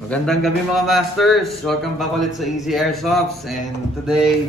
Magandang gabi mga masters! Welcome back ulit sa Easy Airsofts. And today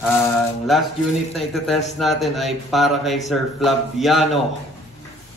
ang last unit na ito-test natin ay para kay Sir Flaviano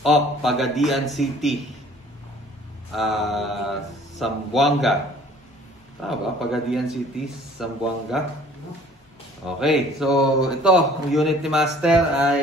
of Pagadian City uh, Sambuanga Tama ba? Pagadian City, Sambuanga Okay, so ito, ang unit ni Master ay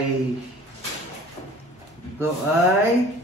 ito ay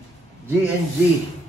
G&G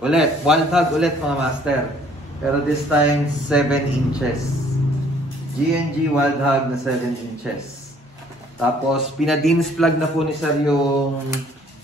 ulit, wild hog ulit mga Master pero this time, 7 inches. G&G Wild Hog na 7 inches. Tapos, pinadins plug na po ni Sir yung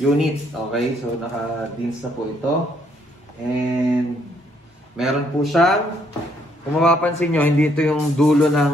unit. Okay? So, naka-dins na po ito. And, meron po siyang, kung mapapansin nyo, hindi ito yung dulo ng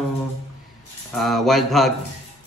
uh, Wild Hog.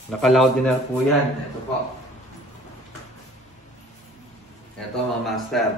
Naka-loudiner po yan. Ito po. Ito mga master.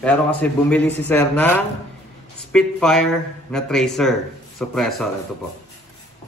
Pero kasi bumili si Sir ng Spitfire na tracer suppressor. Ito po.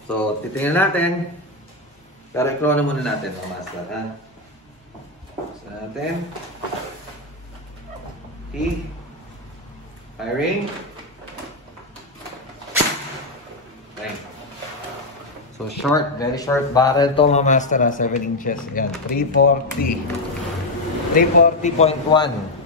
So, titingnan natin. I-clone muna natin mga master. Ha? So, natin. T. Firing. Okay. So, short. Very short barrel to mga master. Ha? 7 inches. Yan. 340. 340.1.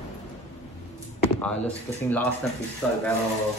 Halos kasing lakas ng pistol pero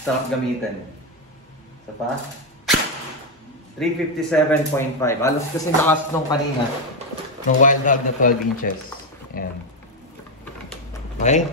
sarap gamitin. Isa pa? 357.5. Halos kasing lakas nung kanina. Nung wild hog na 12 inches. Ayan. Okay?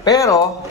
Pero,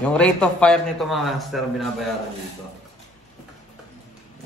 yung rate of fire nito mga master binabayaran dito.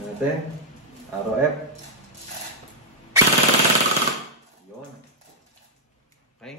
Natin. ROF. Yun. Okay?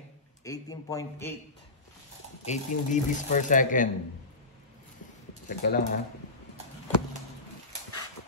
18.8. 18 dBs per second. Check ka lang ha.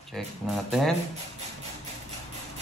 Check natin.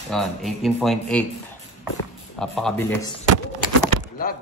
Yan, 18.8. Napakabilis. Lag.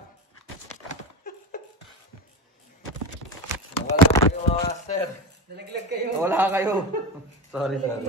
Wala kayo mga master. Nalaglag kayo. Wala kayo. sorry, sorry.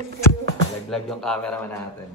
Nalaglag yung cameraman natin.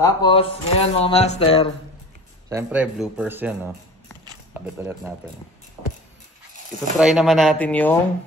Tapos, ngayon mga master. Siyempre, bloopers yan, no? Kabit ulit natin. Ito try naman natin yung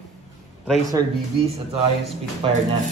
Tracer BBs at saka yung Spitfire niya.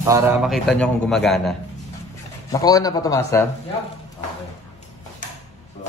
Para makita nyo kung gumagana. Naka-on na pa ito, Master? Yup. Okay. So,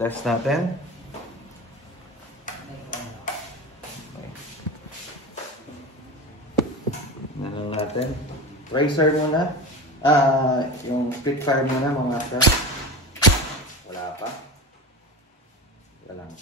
test natin. Okay. Lang natin. Tracer muna. Ah, yung Spitfire muna, mga Master. Wala pa. Wala lang.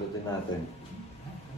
Sundutin natin.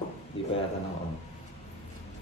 Hindi pa yata na on.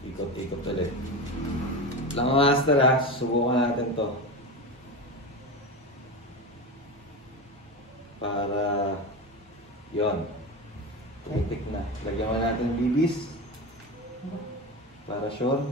Ikot-ikot ulit. Lang master ha, subukan natin to. Para yon Tumitik na. Lagyan mo natin bibis. Para sure.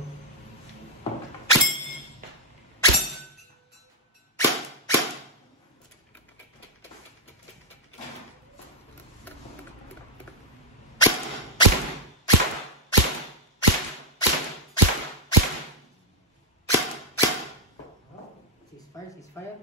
Ceasefire, ceasefire.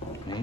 Okay.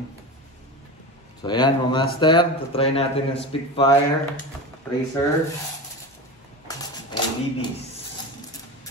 So ayan mga master, try natin yung Spitfire, Tracer, and BBs.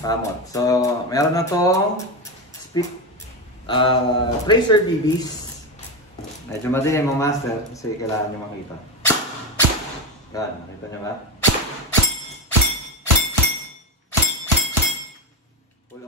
Pamot. So, meron na to uh, Tracer BBs. Medyo madilim mga master kasi kailangan nyo makita. Yan, nakita nyo ba?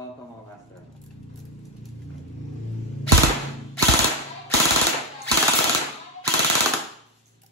Full auto mga master.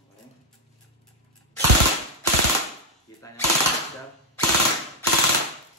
Okay. Kita niya mga master.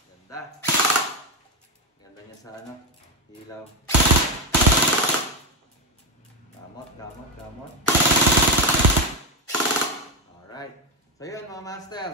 Ganda. Ganda niya sa ano, ilaw. Gamot, gamot, gamot. Alright. So yun mga master.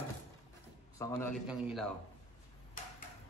Saan ko na ulit yung ilaw.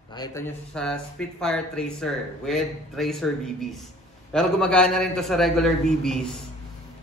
Nakita nyo sa Spitfire Tracer with Tracer BBs. Pero gumagana rin to sa regular BBs.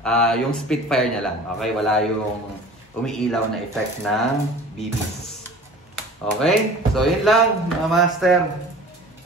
ah yung Spitfire niya lang. Okay? Wala yung umiilaw na effect ng BBs. Okay? So, yun lang, mga master.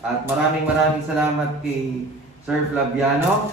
At maraming maraming salamat kay Sir Flaviano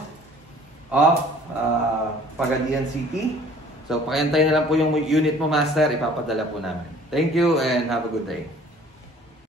of uh, Pagadian City. So, pakintay na lang po yung unit mo, Master. Ipapadala po namin. Thank you and have a good day.